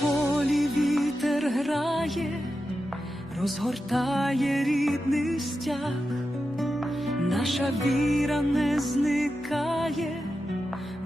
полі вітер грає, розгортає рідний стяг, наша віра не зникає,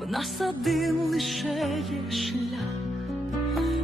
в нас один лише є шлях,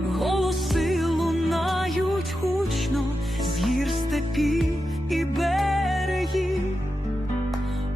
голоси лунають гучно з гір степів і берегів,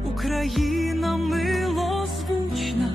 Україна милозвучна,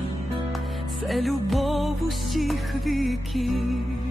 це любов усіх віків.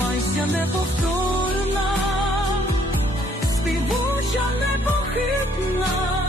тримайся неповторна, співуча непохитна,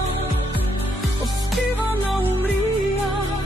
оспівана у мріях,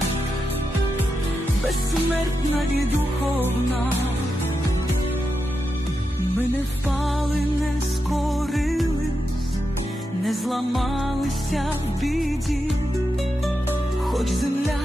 безсмертна і духовна. Ми не впали, не скорились, не зламалися в біді. Хоч земля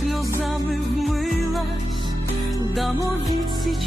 сльозами вмилась, дамо відсіч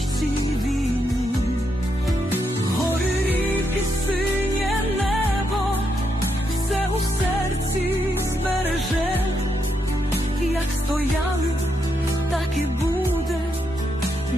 і буде,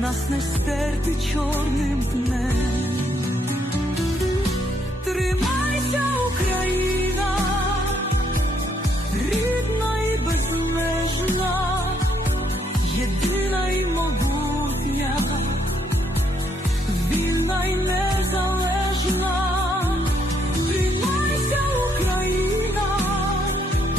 нас не стерти чорним днем.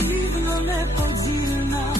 рівно неподільна,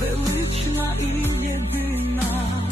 велична і єдина,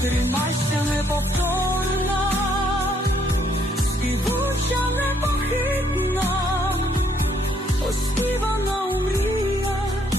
тримайся неповторна, і співуча непохитна, оспівана у мріях,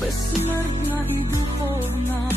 безсмертна і духовна.